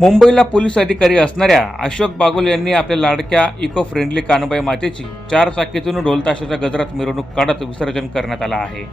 मुंबईला पोलीस अधिकारी असणाऱ्या अशोक बागुल यांनी आपल्या लाडक्या इको फ्रेंडली कानबाई मातेची चार चाकीतून ढोलताशाच्या गजरात मिरवणूक काढत विसर्जन करण्यात आलं आहे.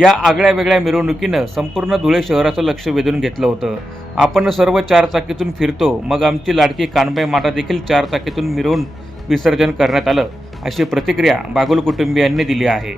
या आगळ्या वेगळ्या मिरवणुकीनं संपूर्ण धुळे शहराचं लक्ष वेधून घेतलं होतं. आपण सर्व चार चाकीतून फिरतो मग आमची लाडकी कानबाई माता देखील चार चाकीतून मिरवून विसर्जन करण्यात आलं अशी प्रतिक्रिया बागुल कुटुंबियांनी दिली आहे.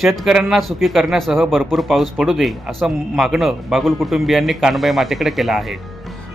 शेतकऱ्यांना सुखी करण्यासह भरपूर पाऊस पडू दे असं मागणं बागुल कुटुंबियांनी कानबाई मातेकडे केलं आहे.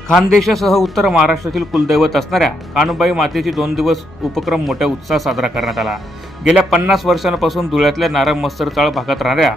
खानदेशासह उत्तर महाराष्ट्रातील कुलदैवत असणाऱ्या कानुबाई मातेची दोन दिवस उपक्रम मोठ्या उत्साहात साजरा करण्यात आला. गेल्या पन्नास वर्षांपासून धुळ्यातल्या नारायण मस्तरचाळ भागात राहणाऱ्या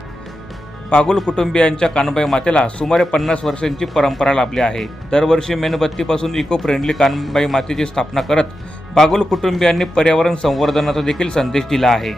पागुल कुटुंबियांच्या कानुबाई मातेला सुमारे पन्नास वर्षांची परंपरा लाभली आहे. दरवर्षी मेणबत्तीपासून इको फ्रेंडली कानुबाई मातेची स्थापना करत पागुल कुटुंबियांनी पर्यावरण संवर्धनाचा देखील संदेश दिला आहे.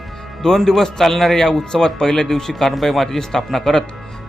दोन दिवस चालणाऱ्या या उत्सवात पहिल्या दिवशी कानबाई मातेची स्थापना करत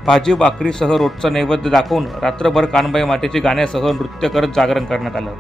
भाजी भाकरीसह रोजचा नैवेद्य दाखवून रात्रभर कानबाई मातेची गाण्यासह नृत्य करत जागरण करण्यात आलं.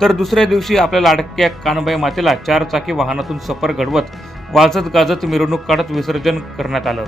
तर दुसऱ्या दिवशी आपल्या लाडक्या कानबाई मातेला चार चाकी वाहनातून सफर घडवत वाजत गाजत मिरवणूक काढत विसर्जन करण्यात आलं.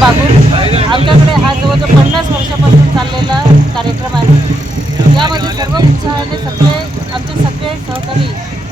बागून आमच्याकडे हा जवळजवळ पन्नास वर्षापासून चाललेला कार्यक्रम आहे. यामध्ये सर्व उत्साहाने सगळे आमचे सगळे सहकारी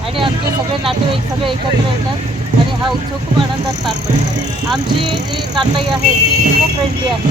आणि आमचे सगळे नातेवाईक सगळे एकत्र येतात आणि हा उत्सव खूप आनंदात पार पडतो. आमची जी कानबाई आहे ती इको फ्रेंडली आहे.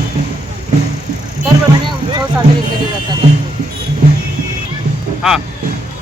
दरवर्षी उत्सव साजरे केले जातात. हां.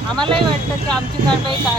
आम्हालाही वाटतं की आमची कानबाई का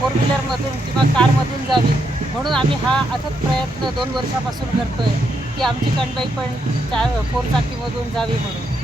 फोर व्हीलरमधून किंवा कारमधून जावी. म्हणून आम्ही हा अथक प्रयत्न दोन वर्षापासून करतो आहे की आमची कानबाई पण चार फोर चाकीमधून जावी म्हणून.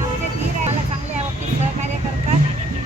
आमचे धीर आम्हाला चांगले या बाबतीत सहकार्य करतात.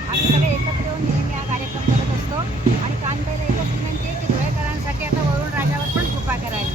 आम्ही सगळे एकत्र येऊन नेहमी हा कार्यक्रम करत असतो. आणि कानबाईला एकच विनंती आहे की धुळेकरांसाठी आता वरुण राजावर पण कृपा करावी.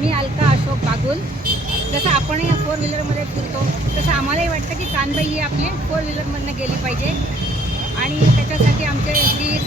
मी अलका अशोक बागुल. जसं आपणही फोर व्हीलरमध्ये फिरतो तसं आम्हालाही वाटतं की कानबाई ही आपली फोर व्हीलरमधनं गेली पाहिजे. आणि त्याच्यासाठी आमचे धीर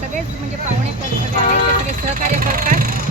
सगळेच म्हणजे पाहुणे पण सगळे आहेत ते सगळे सहकार्य करतात.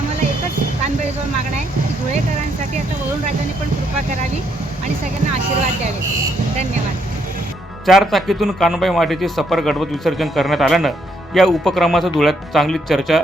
आम्हाला एकच कानबाईजवळ मागणं आहे की धुळेकरांसाठी आता वरुणराजांनी पण कृपा करावी आणि सगळ्यांना आशीर्वाद द्यावे. धन्यवाद. चार चाकीतून कानबाई मातेची सफर घडवत विसर्जन करण्यात आल्यानं या उपक्रमाचं धुळ्यात चांगली चर्चा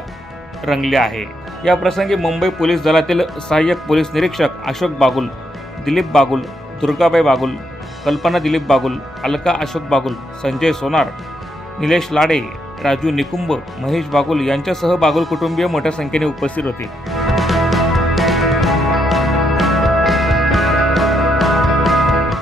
रंगली आहे. या प्रसंगी मुंबई पोलीस दलातील सहाय्यक पोलीस निरीक्षक अशोक बागुल दिलीप बागुल दुर्गाबाई बागुल कल्पना दिलीप बागुल अलका अशोक बागुल संजय सोनार निलेश लाडे राजू निकुंब महेश बागुल यांच्यासह बागुल कुटुंबीय मोठ्या संख्येने उपस्थित होते.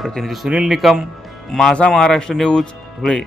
प्रतिनिधी सुनील निकम माझा महाराष्ट्र न्यूज धुळे.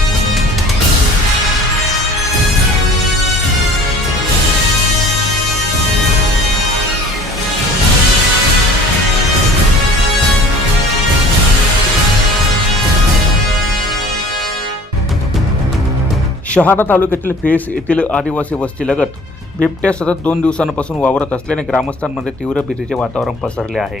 शहादा तालुक्यातील फेस येथील आदिवासी वस्तीलगत बिबट्या सतत दोन दिवसांपासून वावरत असल्याने ग्रामस्थांमध्ये तीव्र भीतीचे वातावरण पसरले आहे.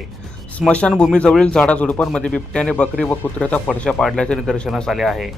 स्मशानभूमीजवळील झाडाझुडपांमध्ये बिबट्याने बकरी व कुत्र्याचा फडशा पाडल्याचे निदर्शनास आले आहे.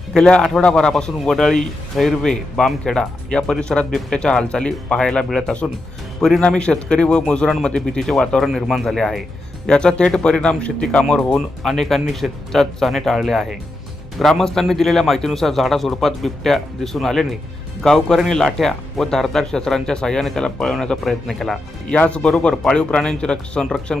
गेल्या आठवडाभरापासून वडळी खैरवे बामखेडा या परिसरात बिबट्याच्या हालचाली पाहायला मिळत असून परिणामी शेतकरी व मजुरांमध्ये भीतीचे वातावरण निर्माण झाले आहे. याचा थेट परिणाम शेतीकामावर होऊन अनेकांनी शेतात जाणे टाळले आहे. ग्रामस्थांनी दिलेल्या माहितीनुसार झाडा स्वरूपात बिबट्या दिसून आल्याने गावकऱ्यांनी लाठ्या व धारदार शस्त्रांच्या साह्याने त्याला पळवण्याचा प्रयत्न केला. याचबरोबर पाळीव प्राण्यांचे संरक्षण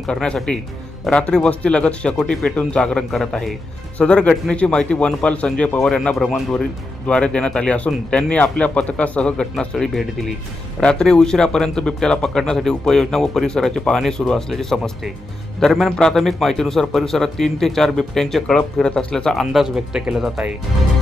करण्यासाठी रात्री वस्ती लगत शकोटी पेटून जागरण करत आहे. सदर घटनेची माहिती वनपाल संजय पवार यांना भ्रमणध्वरीद्वारे देण्यात आली असून त्यांनी आपल्या पथकासह घटनास्थळी भेट दिली. रात्री उशिरापर्यंत बिबट्याला पकडण्यासाठी उपाययोजना व परिसराची पाहणी सुरू असल्याचे समजते. दरम्यान प्राथमिक माहितीनुसार परिसरात तीन ते चार बिबट्यांचे कळप फिरत असल्याचा अंदाज व्यक्त केला जात आहे.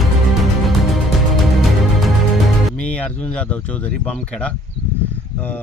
अर्जुन जाधव चौधरी बामखेडा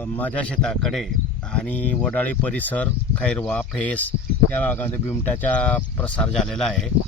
माझ्या शेताकडे आणि वडाळी परिसर खैरवा फेस या भागामध्ये बिमट्याचा प्रसार झालेला आहे.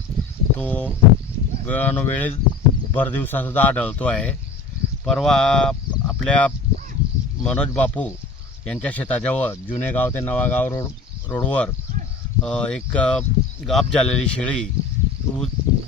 तो वेळानुवेळी भर दिवसासुद्धा आढळतो आहे. परवा आपल्या मनोज बापू यांच्या शेताजवळ जुने गाव ते नवागाव रोड रोडवर एक गाप झालेली शेळी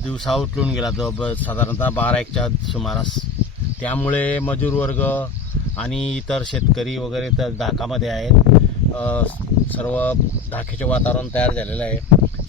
दिवसा उचलून गेला. जो ब- साधारणतः बारा एकच्या सुमारास त्यामुळे मजूर वर्ग आणि इतर शेतकरी वगैरे तर धाकामध्ये आहेत. सर्व धाकेचे वातावरण तयार झालेलं आहे.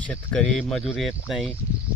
शेतकरी मजूर येत नाही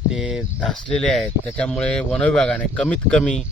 ते धासलेले आहेत. त्याच्यामुळे वनविभागाने कमीत कमी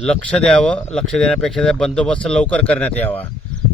लक्ष द्यावं लक्ष देण्यापेक्षा त्या बंदोबस्त लवकर करण्यात यावा.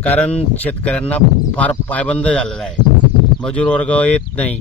कारण शेतकऱ्यांना फार पायबंद झालेला आहे. मजूर वर्ग येत नाही.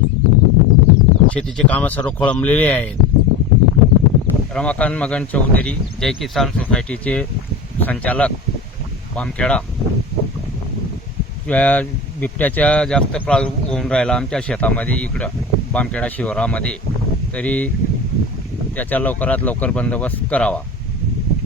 शेतीची कामं सर्व खोळंबलेली आहेत. रमाकांत मगन चौधरी जय किसान सोसायटीचे संचालक बामखेडा बिबट्याच्या जास्त प्रादुर्भाव होऊन राहिला आमच्या शेतामध्ये इकडं बामखेडा शिवारामध्ये. तरी त्याचा लवकरात लवकर बंदोबस्त करावा.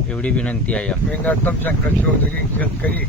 एवढी विनंती आहे मी नरोत्तम शंकर चौधरी शेतकरी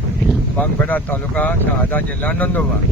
बामखेडा तालुका शहादा जिल्हा नंदुरबार.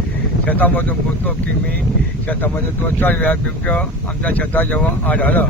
शेतामधून बोलतो की मी शेतामध्ये दोन चार वेळा बिबट्या आमच्या शेतात जेव्हा आढळलं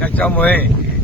त्याच्यामुळे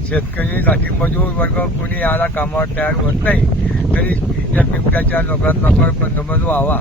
शेतकरी जाती मजूर वर्ग कोणी याला कामावर तयार होत नाही तरी या बिबट्याच्या लोकांना पण बंदोबस्त व्हावा.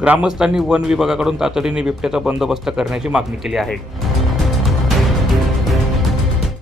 ग्रामस्थांनी वन विभागाकडून तातडीने बिबट्याचा बंदोबस्त करण्याची मागणी केली आहे.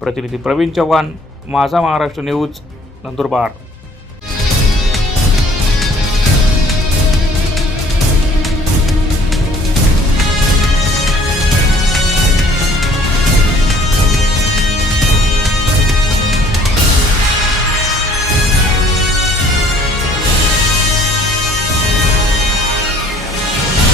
प्रतिनिधी प्रवीण चव्हाण माझा महाराष्ट्र न्यूज नंदुरबार.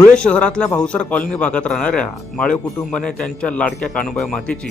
धुळे शहरातल्या भाऊसर कॉलनी भागात राहणाऱ्या माळे कुटुंबाने त्यांच्या लाडक्या कानुबाई मातेची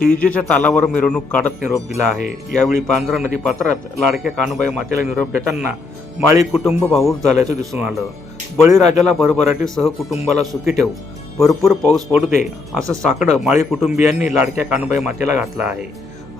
डीजेच्या तालावर मिरवणूक काढत निरोप दिला आहे. यावेळी पांढरा नदी पात्रात लाडक्या कानुबाई मातेला निरोप देताना माळी कुटुंब भाऊक झाल्याचं दिसून आलं. बळीराजाला भरभराटी सह कुटुंबाला सुखी ठेव भरपूर पाऊस पडू दे असं साकडं माळी कुटुंबियांनी लाडक्या कानुबाई मातेला घातलं आहे.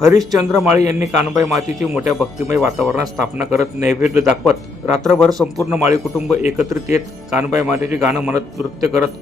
हरिश्चंद्र माळी यांनी कानबाई मातेची मोठ्या भक्तिमय वातावरणात स्थापना करत नैवेद्य दाखवत रात्रभर संपूर्ण माळी कुटुंब एकत्रित येत कानबाई मातेची गाणं म्हणत नृत्य करत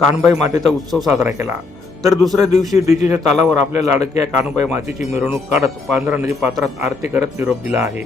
कानबाई मातेचा उत्सव साजरा केला. तर दुसऱ्या दिवशी डीजेच्या तालावर आपल्या लाडक्या कानुबाई मातेची मिरवणूक काढत पांढरा नदी पात्रात आरती करत निरोप दिला आहे.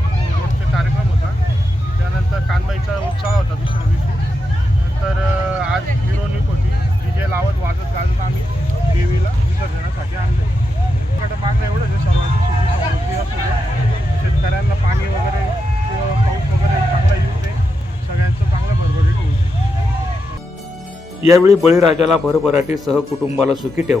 यावेळी बळीराजाला भरभराटी सह कुटुंबाला सुखी ठेव.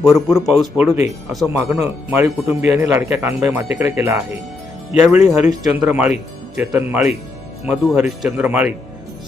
भरपूर पाऊस पडू दे असं मागणं माळी कुटुंबियांनी लाडक्या कानबाई मातेकडे केलं आहे. यावेळी हरिश्चंद्र माळी चेतन माळी मधु हरिश्चंद्र माळी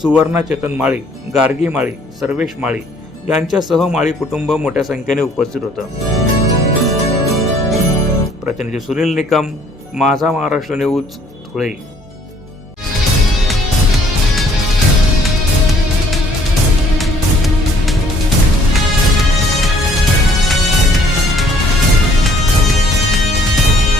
सुवर्णा चेतन माळी गार्गी माळी सर्वेश माळी यांच्यासह माळी कुटुंब मोठ्या संख्येने उपस्थित होतं. प्रतिनिधी सुनील निकम माझा महाराष्ट्र न्यूज धुळे.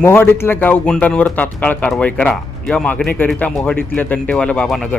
मोहाडीतल्या गाव गुंडांवर तात्काळ कारवाई करा. या मागणीकरिता मोहाडीतल्या दंडेवाला बाबानगर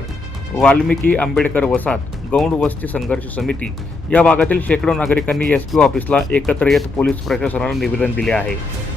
वाल्मिकी आंबेडकर वसाहत गौंड वस्ती संघर्ष समिती या भागातील शेकडो नागरिकांनी एस पी ऑफिसला एकत्र येत पोलीस प्रशासनाला निवेदन दिले आहे.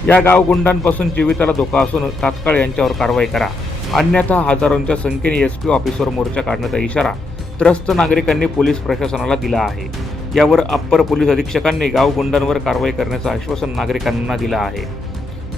या गाव गुंडांपासून जीविताला धोका असून तात्काळ यांच्यावर कारवाई करा. अन्यथा हजारोंच्या संख्येने एस पी ऑफिसवर मोर्चा काढण्याचा इशारा त्रस्त नागरिकांनी पोलीस प्रशासनाला दिला आहे. यावर अप्पर पोलीस अधीक्षकांनी गाव गुंडांवर कारवाई करण्याचं आश्वासन नागरिकांना दिलं आहे.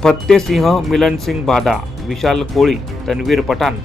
फत्तेसिंह मिलनसिंग बादा विशाल कोळी तन्वीर पठाण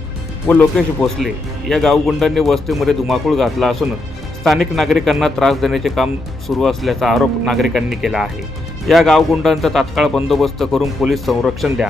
व लोकेश भोसले या गावगुंडांनी वस्तीमध्ये धुमाकूळ घातला असून स्थानिक नागरिकांना त्रास देण्याचे काम सुरू असल्याचा आरोप नागरिकांनी केला आहे. या गावगुंडांचा तात्काळ बंदोबस्त करून पोलीस संरक्षण द्या.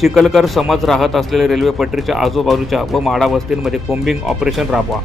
शिकलकर समाज राहत असलेल्या रेल्वे पटरीच्या आजूबाजूच्या व माडा वस्तींमध्ये कोंबिंग ऑपरेशन राबवा.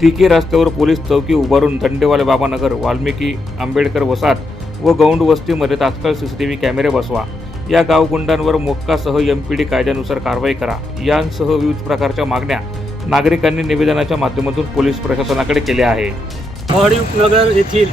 तिकी रस्त्यावर पोलीस चौकी उभारून दंडेवाले बाबानगर वाल्मिकी आंबेडकर वसाहत व गौंड वस्तीमध्ये तात्काळ व्ही कॅमेरे बसवा. या गावगुंडांवर मोक्कासह एम पी डी कायद्यानुसार कारवाई करा. यांसह विविध प्रकारच्या मागण्या नागरिकांनी निवेदनाच्या माध्यमातून पोलीस प्रशासनाकडे केल्या आहे नगर येथील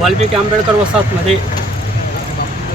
वाल्मिकी आंबेडकर वसाहतमध्ये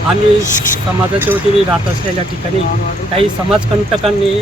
आम्ही समाजाच्या वतीने राहत असलेल्या ठिकाणी काही समाजकंटकांनी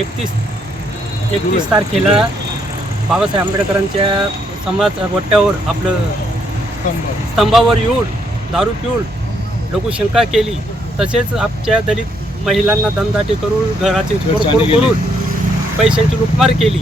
एकतीस एकतीस तारखेला बाबासाहेब आंबेडकरांच्या समाज वट्ट्यावर आपलं स्तंभावर येऊन दारू पिऊन लोकशंका केली. तसेच आमच्या दलित महिलांना दमदाटी करून घराची तोडफोड करून पैशांची लुटमार केली.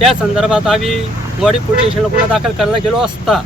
त्या संदर्भात आम्ही वाडी पोलीस स्टेशनला गुन्हा दाखल करायला गेलो असता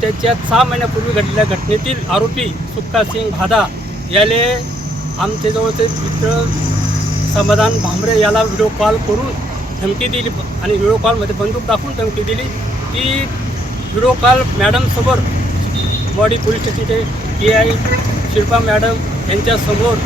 त्याच्यात सहा महिन्यापूर्वी घडलेल्या घटनेतील आरोपी सुक्का सिंग भादा याले आमचे जवळचे मित्र समाधान भांबरे याला व्हिडिओ कॉल करून धमकी दिली आणि व्हिडिओ कॉलमध्ये बंदूक दाखवून धमकी दिली. ती व्हिडिओ कॉल मॅडमसमोर बॉडी पोलीस स्टेशनचे पी आय शिल्पा मॅडम त्यांच्यासमोर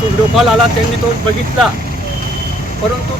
तो व्हिडिओ कॉल आला त्यांनी तो बघितला. परंतु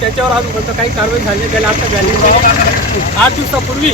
त्याच्यावर आजपर्यंत काही कारवाई झाली त्याला आता झाली नाही. आठ दिवसापूर्वी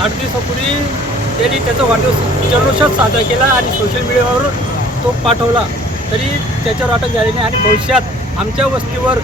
आठ दिवसापूर्वी त्यांनी त्याचा वाढदिवस जल्लोषात साजरा केला आणि सोशल मीडियावर तो पाठवला. तरी त्याच्यावर अटक झाली नाही आणि भविष्यात आमच्या वस्तीवर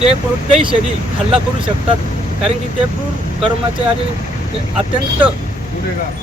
ते कोणत्याही शरी हल्ला करू शकतात. कारण की ते पूर्ण कर्माचे आणि ते अत्यंत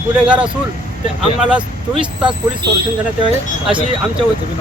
गुन्हेगार असून ते आम्हाला चोवीस तास पोलीस संरक्षण देण्यात यावे अशी आमच्या वतीने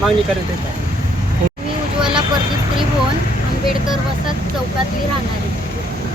मागणी करण्यात येत आहे. मी उज्ज्वला प्रदीप त्रिभुवन आंबेडकर वसाहत चौकातली राहणारी.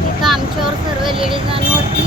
तिथं आमच्यावर सर्व लेडीजांवरती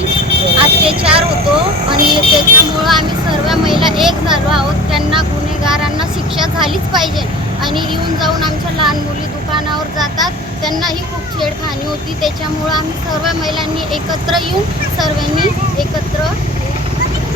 अत्याचार होतो आणि त्याच्यामुळं आम्ही सर्व महिला एक झालो आहोत. त्यांना गुन्हेगारांना शिक्षा झालीच पाहिजे आणि येऊन जाऊन आमच्या लहान मुली दुकानावर जातात. त्यांनाही खूप छेडखानी होती. त्याच्यामुळं आम्ही सर्व महिलांनी एकत्र येऊन सर्वांनी एकत्र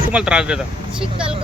तुम्हाला त्रास देता? शिकल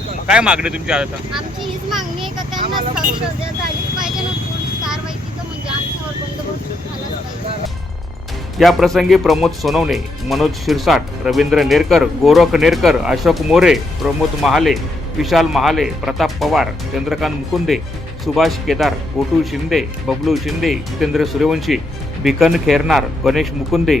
काय मागणी तुमची आता? आमची हीच मागणी आहे का त्यांना सक्षा झालीच पाहिजे ना पोलीस कारवाई तिथं म्हणजे आमच्यावर बंदोबस्त झालाच पाहिजे. या प्रसंगी प्रमोद सोनवणे मनोज शिरसाट रवींद्र नेरकर गोरख नेरकर अशोक मोरे प्रमोद महाले विशाल महाले प्रताप पवार चंद्रकांत मुकुंदे सुभाष केदार गोटू शिंदे बबलू शिंदे जितेंद्र सूर्यवंशी भिकन खेरनार गणेश मुकुंदे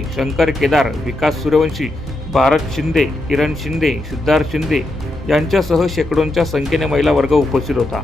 शंकर केदार विकास सूर्यवंशी भारत शिंदे किरण शिंदे सिद्धार्थ शिंदे यांच्यासह शेकडोंच्या संख्येने महिला वर्ग उपस्थित होता.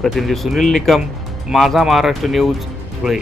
प्रतिनिधी सुनील निकम माझा महाराष्ट्र न्यूज धुळे.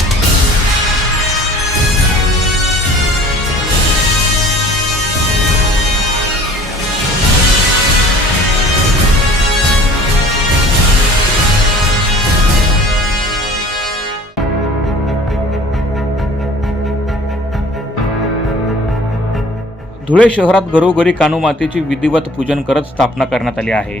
धुळे शहरात घरोघरी कानुमातेची विधिवत पूजन करत स्थापना करण्यात आली आहे.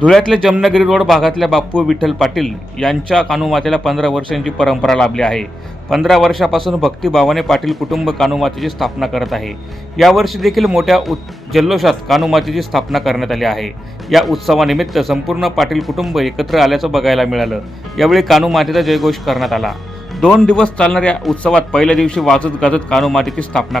धुळ्यातल्या जमनगिरी रोड भागातल्या बाप्पू विठ्ठल पाटील यांच्या कानुमातेला पंधरा वर्षांची परंपरा लाभली आहे. पंधरा वर्षापासून भक्तिभावाने पाटील कुटुंब कानुमातेची स्थापना करत आहे. यावर्षी देखील मोठ्या उत् जल्लोषात कानुमातेची स्थापना करण्यात आली आहे. या उत्सवानिमित्त संपूर्ण पाटील कुटुंब एकत्र आल्याचं बघायला मिळालं. यावेळी कानुमातेचा जयघोष करण्यात आला. दोन दिवस चालणाऱ्या उत्सवात पहिल्या दिवशी वाजत गाजत कानुमातेची स्थापना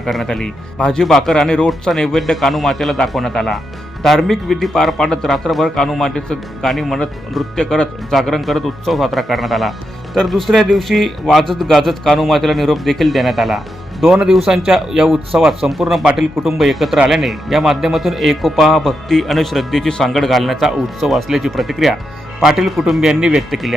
करण्यात आली. भाजी भाकर आणि रोटचा नैवेद्य कानुमातेला दाखवण्यात आला. धार्मिक विधी पार पाडत रात्रभर कानुमातेचं गाणी म्हणत नृत्य करत जागरण करत उत्सव साजरा करण्यात आला. तर दुसऱ्या दिवशी वाजत गाजत कानुमातेला निरोप देखील देण्यात आला. दोन दिवसांच्या या उत्सवात संपूर्ण पाटील कुटुंब एकत्र आल्याने या माध्यमातून एकोपा भक्ती आणि श्रद्धेची सांगड घालण्याचा उत्सव असल्याची प्रतिक्रिया पाटील कुटुंबियांनी व्यक्त केली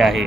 आहे.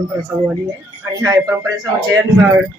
परंपरा चालू आली आहे. आणि ह्या परंपरेचा म्हणजे या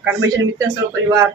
कानबाईच्या निमित्त सर्व परिवार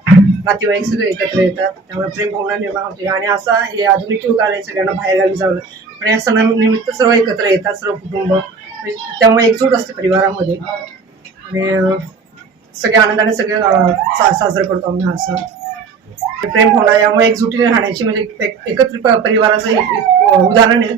नातेवाईक सगळे एकत्र येतात. त्यामुळे प्रेम भावना निर्माण होते. आणि असा हे आधुनिक युग आले सगळ्यांना बाहेरगावी जावं पण या सणानिमित्त सर्व एकत्र येतात सर्व कुटुंब. म्हणजे त्यामुळे एकजूट असते परिवारामध्ये. आणि सगळ्या आनंदाने सगळे सा साजरं करतो आम्ही हा सण. प्रेम भावना यामुळे एकजुटीने राहण्याची म्हणजे एकत्र परिवाराचं एक उदाहरण आहे.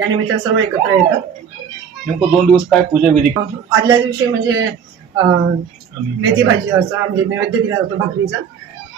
या निमित्ताने सर्व एकत्र येतात. नेमकं दोन दिवस काय पूजा विधी? आदल्या दिवशी म्हणजे अं, मेथी भाजी असा म्हणजे नैवेद्य दिला जातो भाकरीचा.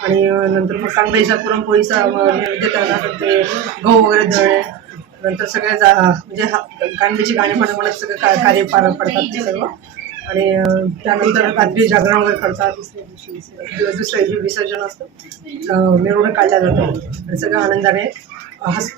आणि नंतर मग कांबाईचा पुरणपोळीचा नैवेद्य करणार ते गहू वगैरे दळणे. नंतर सगळे जा म्हणजे हा- कांबीची गाणी म्हणत म्हणत सगळं का कार्य पार पडतात ते सर्व. आणि त्यानंतर रात्री जागरण वगैरे करतात. दुसऱ्या दिवशी विसर्जन असतं. मिरवणूक काढल्या जातात. आणि सगळं आनंदाने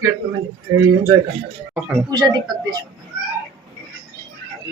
खेळत म्हणजे एन्जॉय करतात. पूजा दीपक देशमुख.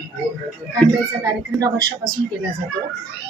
कांद्याचा कार्यक्रम दहा वर्षापासून केला जातो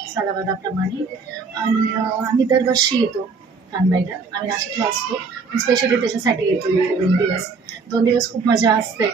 सालावादाप्रमाणे. आणि आम्ही दरवर्षी येतो कानबाईला आम्ही नाशिकला असतो. स्पेशली त्याच्यासाठी येतो इथे दोन दिवस. दोन दिवस खूप मजा असते.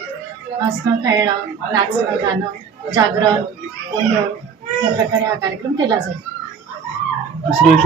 हसणं खेळणं नाचणं गाणं जागरण गोंधळ या प्रकारे हा कार्यक्रम केला जातो.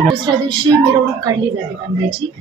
दुसऱ्या दिवशी मिरवणूक काढली जाते कांद्याची.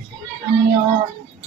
आणि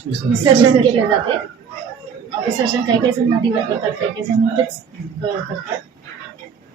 विसर्जन केले जाते. विसर्जन काही काही जण नदीवर करतात काही काही जण इथेच करतात.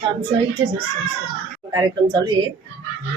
आमचं इथेच असतं विसर्जन कार्यक्रम चालू आहे.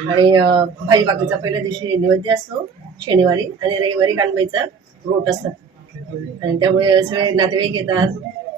आणि भाजी भाकरीचा पहिल्या दिवशी नैवेद्य असतो शनिवारी आणि रविवारी कानबाईचा रोट असतात आणि त्यामुळे सगळे नातेवाईक येतात.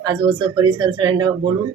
आजूबाजूचा परिसर सगळ्यांना बोलून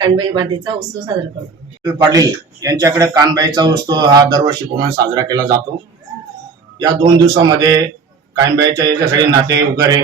कानबाई मातेचा उत्सव साजरा करतो. पाटील यांच्याकडे कानबाईचा उत्सव हा दरवर्षीप्रमाणे साजरा केला जातो. या दोन दिवसामध्ये कानबाईच्या याच्यासाठी नाते वगैरे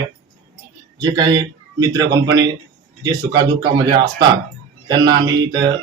जे काही मित्र कंपनी जे सुखादुःखामध्ये असतात त्यांना आम्ही इथं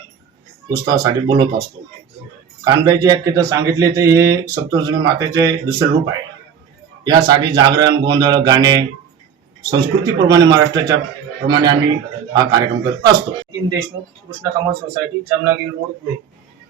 उत्सवासाठी बोलवत असतो. कानबाईची तर सांगितले तर हे सप्तशृंगी मातेचे दुसरे रूप आहे. यासाठी जागरण गोंधळ गाणे संस्कृतीप्रमाणे महाराष्ट्राच्या प्रमाणे आम्ही हा कार्यक्रम करत असतो. नितीन देशमुख कृष्ण कमल सोसायटी जमनागिरी रोड पुणे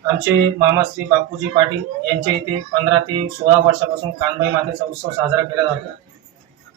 आमचे मामा श्री बापूजी पाटील यांच्या इथे पंधरा ते सोळा वर्षापासून कानबाई मातेचा उत्सव साजरा केला जातो.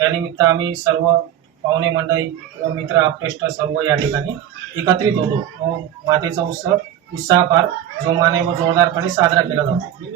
त्यानिमित्त आम्ही सर्व पाहुणे मंडळी व मित्र आपटेष्ट सर्व या ठिकाणी एकत्रित होतो. व मातेचा उत्सव उत्साह फार जोमाने व जोरदारपणे साजरा केला जातो.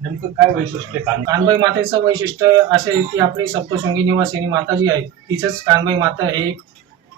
नेमकं काय वैशिष्ट्य कान कानबाई मातेचं वैशिष्ट्य असे आहे की आपली सप्तशृंगी निवासिनी माता जी आहे तिचंच कानबाई माता हे एक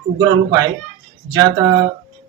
उग्र रूप आहे. ज्यात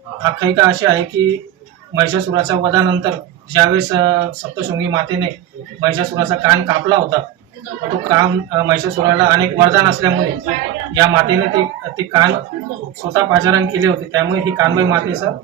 आख्यायिका अशी आहे की महिषासुराच्या वधानंतर ज्यावेळेस सप्तशृंगी मातेने महिषासुराचा कान कापला होता तो कान अ, महिषासुराला अनेक वरदान असल्यामुळे या मातेने ते ते कान स्वतः पाचारण केले होते. त्यामुळे ही कानबाई मातेचं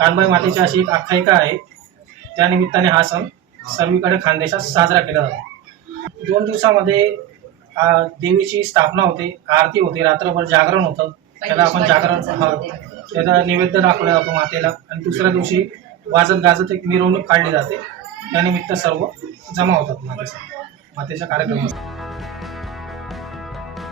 कानबाई मातेची अशी एक आख्यायिका आहे. त्यानिमित्ताने हा सण सर्वीकडे खानदेशात साजरा केला जातो. दोन दिवसामध्ये देवीची स्थापना होते आरती होते रात्रभर जागरण होतं. त्याला आपण जागरण त्याचा नैवेद्य दाखवला जातो मातेला. आणि दुसऱ्या दिवशी वाजत गाजत एक मिरवणूक काढली जाते. त्यानिमित्त सर्व जमा होतात मातेचा मातेच्या कार्यक्रमात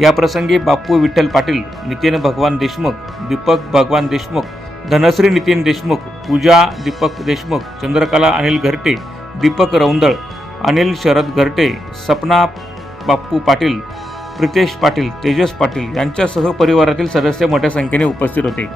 या प्रसंगी बाप्पू विठ्ठल पाटील नितीन भगवान देशमुख दीपक भगवान देशमुख धनश्री नितीन देशमुख पूजा दीपक देशमुख चंद्रकला अनिल घरटे दीपक रौंदळ अनिल शरद घरटे सपना बाप्पू पाटील प्रितेश पाटील तेजस पाटील यांच्यासह परिवारातील सदस्य मोठ्या संख्येने उपस्थित होते.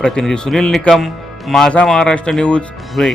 प्रतिनिधी सुनील निकम माझा महाराष्ट्र न्यूज धुळे.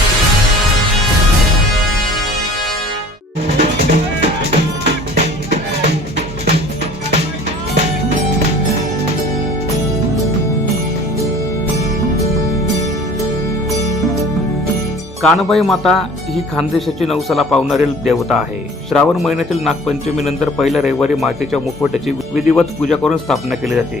कानबाई माता ही खानदेशाची नवसाला पावणारी देवता आहे. श्रावण महिन्यातील नागपंचमीनंतर पहिल्या रविवारी मातेच्या मुखवट्याची विधिवत पूजा करून स्थापना केली जाते.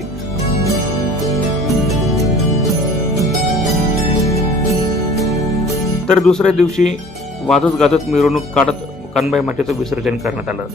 तर दुसऱ्या दिवशी वाजत गाजत मिरवणूक काढत कानबाई मातेचं विसर्जन करण्यात आलं.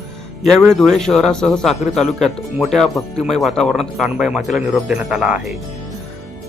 यावेळी धुळे शहरासह साक्री तालुक्यात मोठ्या भक्तिमय वातावरणात कानबाई मातेला निरोप देण्यात आला आहे.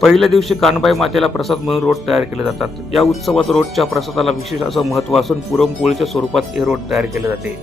पहिल्या दिवशी कानबाई मातेला प्रसाद म्हणून रोड तयार केले जातात. या उत्सवात रोडच्या प्रसादाला विशेष असं महत्त्व असून पुरणपोळीच्या स्वरूपात हे रोड तयार केले जाते.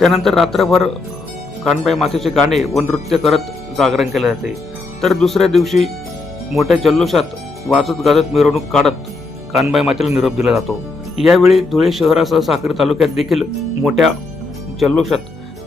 त्यानंतर रात्रभर कानबाई मातेचे गाणे व नृत्य करत जागरण केले जाते. तर दुसऱ्या दिवशी मोठ्या जल्लोषात वाजत गाजत मिरवणूक काढत कानबाई मातेला निरोप दिला जातो. यावेळी धुळे शहरासह साक्री तालुक्यात देखील मोठ्या जल्लोषात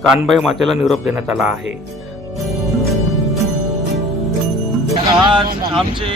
कानबाई मातेला निरोप देण्यात आला आहे. आज आमचे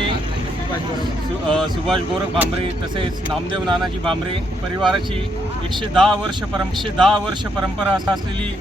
सु सुभाष गोरख भांबरे तसेच नामदेव नानाजी भांबरे परिवाराची एकशे दहा वर्ष परं एकशे दहा वर्ष परंपरा असलेली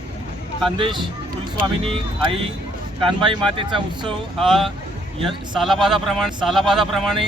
खानदेश कुलस्वामिनी आई कानबाई मातेचा उत्सव हा य सालाबादाप्रमाणे सालाबादाप्रमाणे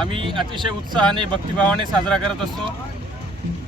आम्ही अतिशय उत्साहाने भक्तिभावाने साजरा करत असतो.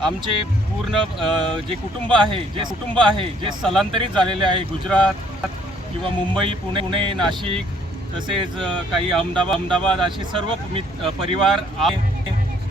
आमचे पूर्ण जे कुटुंब आहे जे कुटुंब आहे जे स्थलांतरित झालेले आहे गुजरात किंवा मुंबई पुणे पुणे नाशिक तसेच काही अहमदाबाद अहमदाबाद असे सर्व मित परिवार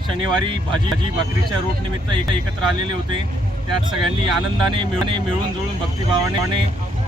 शनिवारी भाजी भाजी भाकरीच्या रूटनिमित्त एक एकत्र आलेले होते. त्यात सगळ्यांनी आनंदाने मिळून मिळून जुळून भक्तिभावाने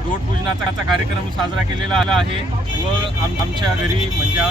रोड पूजनाचा कार्यक्रम साजरा केलेला आला आहे. व आम आमच्या घरी म्हणजे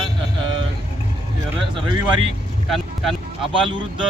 रविवारी कान कान आबालवृद्ध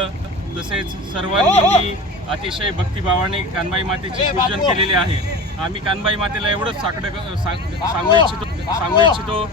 तसेच सर्वांनी अतिशय भक्तिभावाने कानबाई मातेचे पूजन केलेले आहे. आम्ही कानबाई मातेला एवढंच साकडं सांग- सांगू इच्छितो सांगू इच्छितो.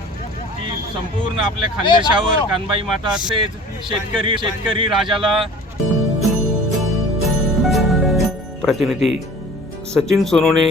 की संपूर्ण आपल्या खानदेशावर कानबाई माता तसेच शेतकरी शेतकरी राजाला. प्रतिनिधी सचिन सोनोने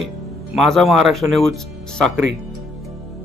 माझा महाराष्ट्र न्यूज साक्री.